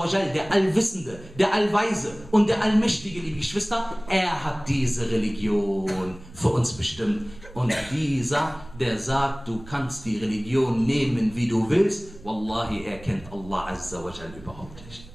Azzawajal, der Allwissende, der Allweise und der Allmächtige, liebe Geschwister, er hat diese Religion für uns bestimmt. Und dieser, der sagt, du kannst die Religion nehmen, wie du willst, Wallahi, er kennt Allah Azzawajal überhaupt nicht.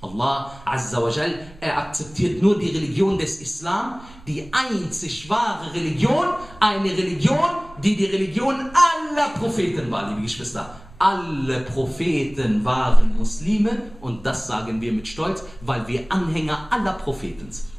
Allah Azza wa Jal, er akzeptiert nur die Religion des Islam, die einzig wahre Religion, eine Religion, die die Religion aller Propheten war, liebe Geschwister. Alle Propheten waren Muslime und das sagen wir mit Stolz, weil wir Anhänger aller Propheten sind.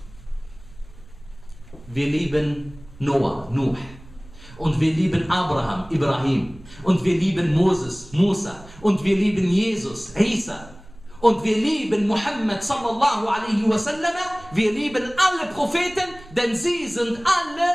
Wir lieben Noah, Nuh. Und wir lieben Abraham, Ibrahim. Und wir lieben Moses, Musa. Und wir lieben Jesus, Isa. Und wir lieben Muhammad sallallahu alaihi wasallam. Wir lieben alle Propheten, denn sie sind alle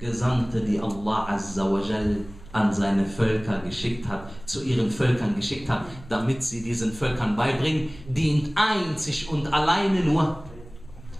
Gesandte, die Allah azza wa jal an seine Völker geschickt hat, zu ihren Völkern geschickt hat, damit sie diesen Völkern beibringen, dient einzig und alleine nur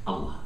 Allah.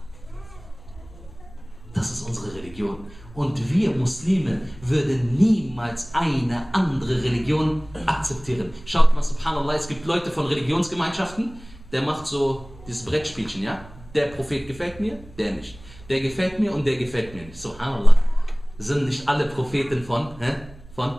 Das ist unsere Religion. Und wir Muslime würden niemals eine andere Religion akzeptieren. Schaut mal, subhanallah, es gibt Leute von Religionsgemeinschaften, der macht so dieses Brettspielchen, ja? Der Prophet gefällt mir, der nicht. Der gefällt mir und der gefällt mir nicht. Subhanallah. Sind nicht alle Propheten von, hä? von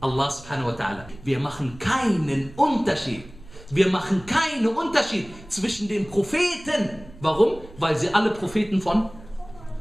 Allah subhanahu wa ta'ala. Wir machen keinen Unterschied. Wir machen keinen Unterschied zwischen den Propheten. Warum? Weil sie alle Propheten von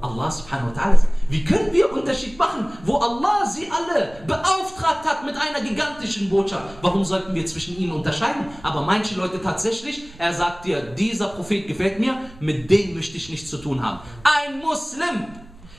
Allah subhanahu wa ta'ala. Wie können wir Unterschied machen, wo Allah sie alle beauftragt hat mit einer gigantischen Botschaft? Warum sollten wir zwischen ihnen unterscheiden? Aber manche Leute tatsächlich, er sagt dir, dieser Prophet gefällt mir, mit dem möchte ich nichts zu tun haben. Ein Muslim,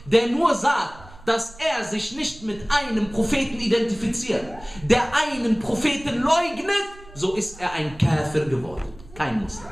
der nur sagt, dass er sich nicht mit einem Propheten identifiziert, der einen Propheten leugnet, so ist er ein Käfer geworden. Kein Muslim.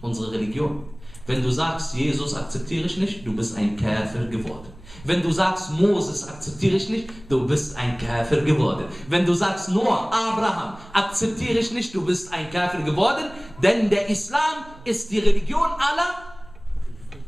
Unsere Religion. Wenn du sagst, Jesus akzeptiere ich nicht, du bist ein Käfer geworden. Wenn du sagst, Moses akzeptiere ich nicht, du bist ein Käfer geworden. Wenn du sagst, Noah, Abraham akzeptiere ich nicht, du bist ein Käfer geworden, denn der Islam ist die Religion aller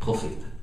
Propheten.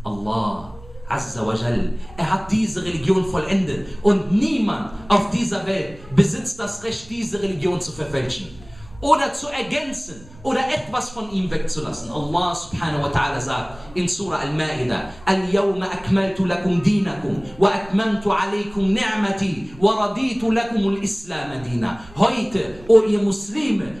Allah Azza wa Jal, er hat diese Religion vollendet. Und niemand auf dieser Welt besitzt das Recht, diese Religion zu verfälschen oder zu ergänzen oder etwas von ihm wegzulassen. Allah subhanahu wa ta'ala sagt in Surah Al-Ma'idah, Al-Yawma akmaltu lakum dinakum wa atmamtu alaykum ni'mati wa raditu lakum al-Islam dina. Heute, o ihr Muslime,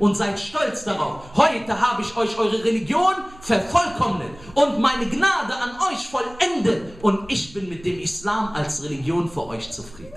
und seid stolz darauf, heute habe ich euch eure Religion vervollkommnet und meine Gnade an euch vollendet und ich bin mit dem Islam als Religion für euch zufrieden.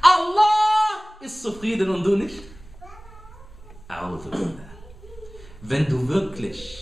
Allah ist zufrieden und du nicht? Wenn du wirklich,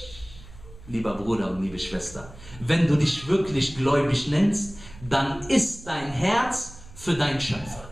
lieber Bruder und liebe Schwester, wenn du dich wirklich gläubig nennst, dann ist dein Herz für deinen Schöpfer.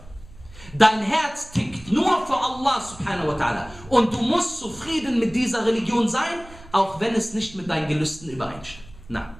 Dein Herz tickt nur für Allah subhanahu wa ta'ala. Und du musst zufrieden mit dieser Religion sein, auch wenn es nicht mit deinen Gelüsten übereinstimmt. Na,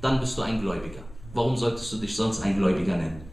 dann bist du ein Gläubiger. Warum solltest du dich sonst ein Gläubiger nennen?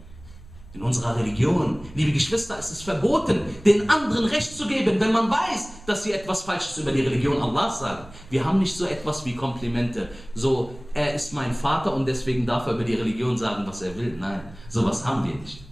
Unserer Religion, liebe Geschwister, ist es verboten, den anderen Recht zu geben, wenn man weiß, dass sie etwas Falsches über die Religion Allahs sagen. Wir haben nicht so etwas wie Komplimente. So, er ist mein Vater und deswegen darf er über die Religion sagen, was er will. Nein, sowas haben wir nicht.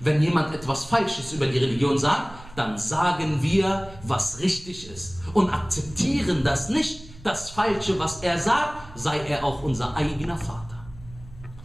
Wenn jemand etwas Falsches über die Religion sagt, dann sagen wir, was richtig ist und akzeptieren das nicht. Das Falsche, was er sagt, sei er auch unser eigener Vater.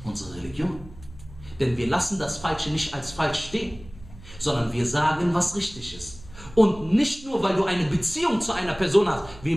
Unsere Religion. Denn wir lassen das Falsche nicht als falsch stehen, sondern wir sagen, was richtig ist. Und nicht nur, weil du eine Beziehung zu einer Person hast, wie